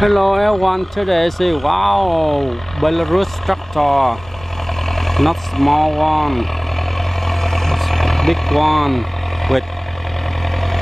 Hello everyone, today I see wow Belarus tractor not small one big one with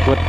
with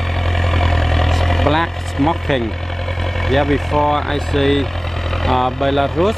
black smoking. Yeah before I see uh, Belarus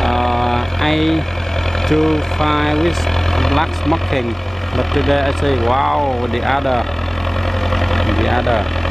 uh, I do find with black smoking. But today I say wow the other the other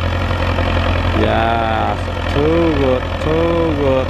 yeah too good too good.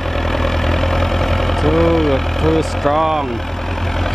Too good too strong.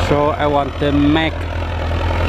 So I want to make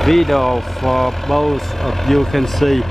video for both of you can see.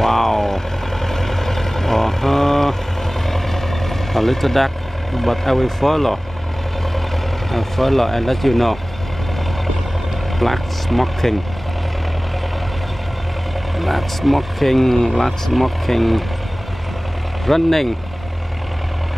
Wow. Uh -huh. a little dark but I will follow. I follow and let you know. Black smoking. Black smoking black smoking running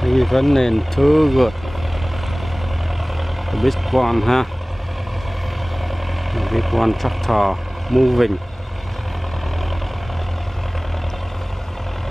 he running too good the big one huh the big one tractor moving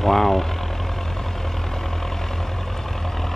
wow.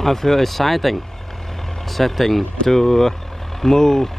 I feel exciting exciting to move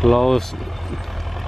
close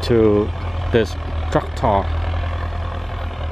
to this tractor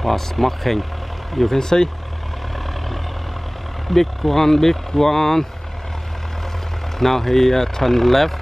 was smoking you can see big one big one. Now he uh, turn left.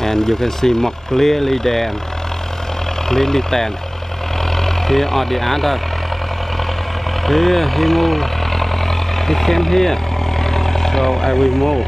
And you can see more clearly than clearly than here are the other. Here he move. He came here. So I will move.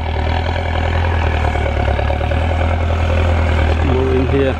Move in here.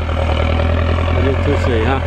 You to see huh?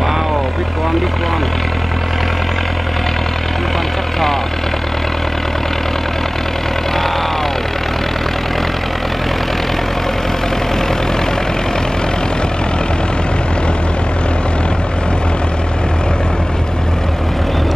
Wow big one big one. Wow.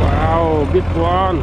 Wow, big one.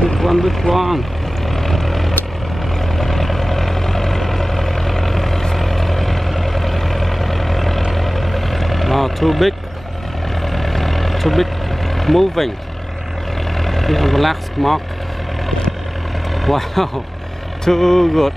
Big one, big one. Too too big moving. We have a black smoke wow, too good.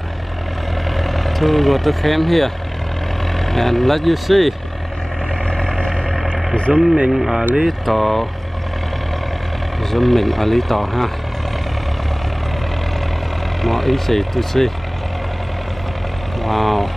Too good to come here. And let you see. Zooming a little zooming a little huh more easy to see wow.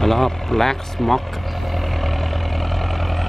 A lot of black smoke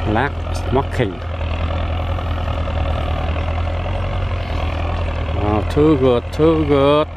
black smoking oh, too good too good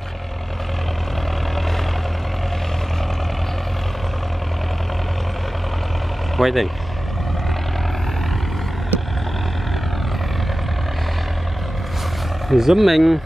waiting zooming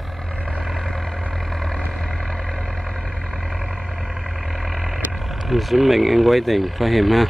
zooming and waiting for him huh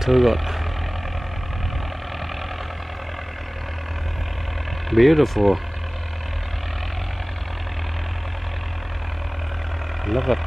too good beautiful. Look at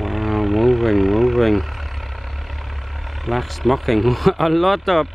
wow moving moving. Black smoking. A lot of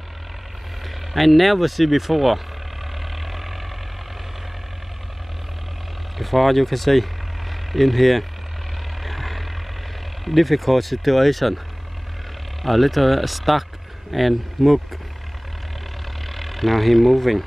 I never see before. Before you can see in here difficult situation. A little stuck and move now he moving.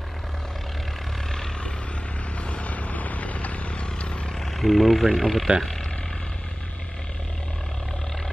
He moving over there.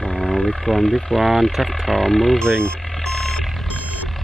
Oh, big one big one. Tractor moving.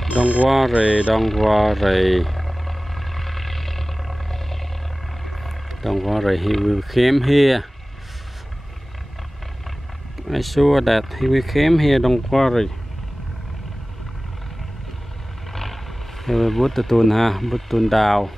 Don't worry don't worry. Don't worry he will come here. I sure that he will come here don't worry. Butatun ha, Butatun down.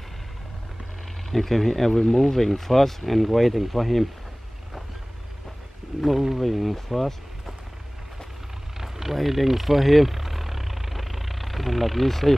You can hear we moving first and waiting for him. Moving first, waiting for him. And let me see.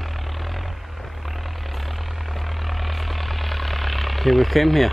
Here we came here.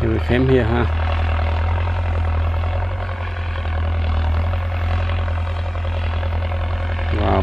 Here we came here, huh?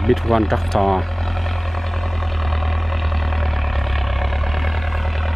Big one tractor.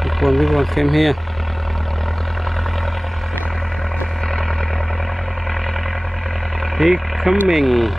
Big one, big one came here. He coming.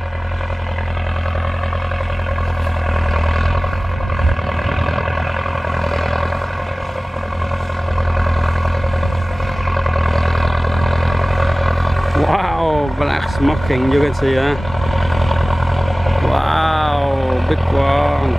Wow, black smoking you can see huh? Wow, big one.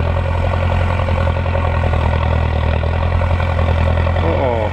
Uh oh.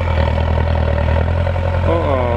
Uh oh.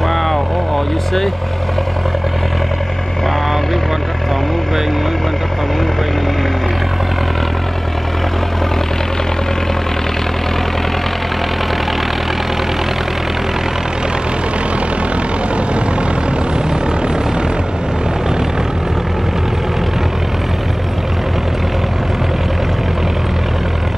Wow, uh oh, you see? Wow, big one tractor moving, big one tractor moving.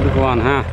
Big one, huh?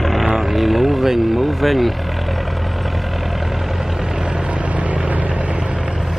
Wow, he moving, moving.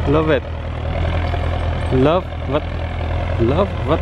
Love it. Love what? Love what?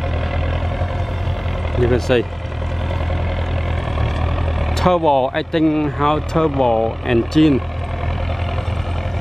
You can say turbo. I think how turbo engine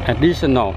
additional.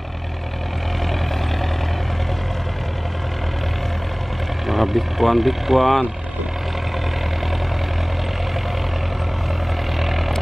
Wow, big one, big one.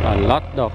A lot of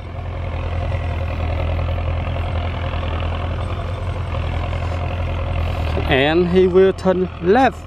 and he will turn left.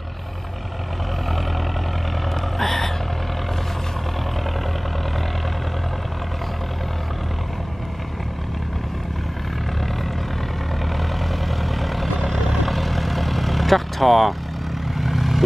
Tractor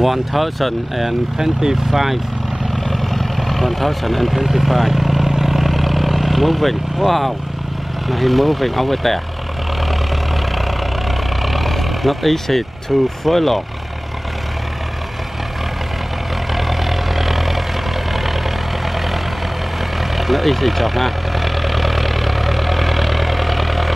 1025 1025 moving. Wow. Now he moving over there not easy to follow. Not easy job, huh?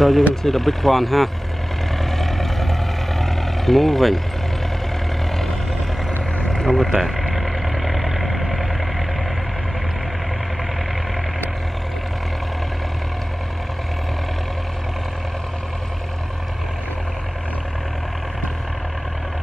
So you can see the big one, huh? Moving over there.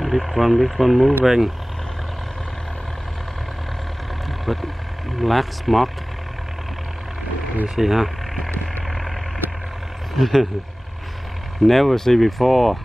Big one, big one moving. But black smoke. You see, huh? Never see before.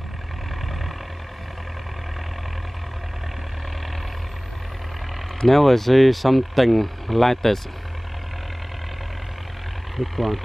Never see something like this. Big one.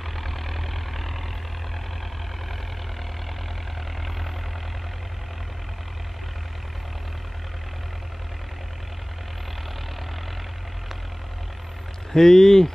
He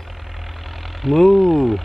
move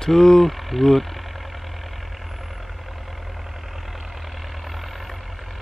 too good.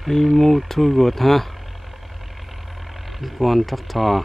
Limo too good, huh? This one tractor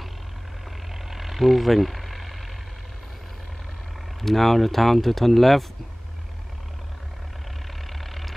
moving. Now the time to turn left.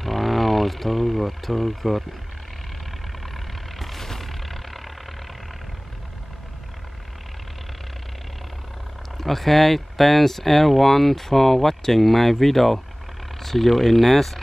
Wow, too good, too good. Okay, thanks everyone for watching my video. See you in next.